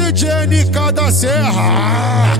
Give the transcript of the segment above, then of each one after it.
DJ NK da Serra.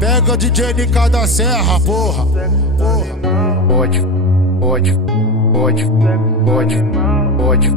Pega DJ NK da Serra, porra. porra. Pode, pode, pode, pode, pode,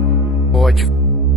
pode,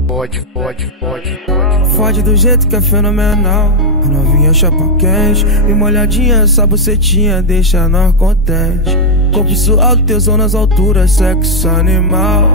pode, pode, pode, pode. Fode do jeito que é fenomenal. A novinha chapa quente e molhadinha essa bucetinha deixa nós contente. Corpo suado, tesão nas alturas, sexo animal.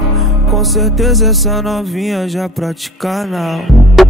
Com certeza essa novinha já pratica não.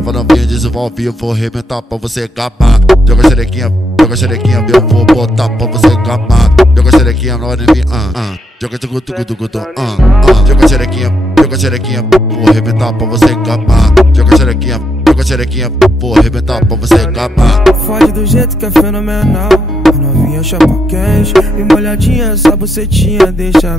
Vai novinha, desenvolve, eu vou arrebentar pra você acabar. Joga xerequinha, joga xerequinha, eu vou botar pra você acabar. Joga xerequinha, na hora de vir, ah, ah. Joga tugu, tugu, tugu, tugu, ah, ah. Joga xerequinha, joga xerequinha, vou arrebentar pra você acabar. Joga xerequinha, joga xerequinha, vou arrebentar pra você acabar. Fode do jeito que é fenomenal. A novinha chapa quente e molhadinha essa bucetinha deixa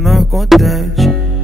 nós contente.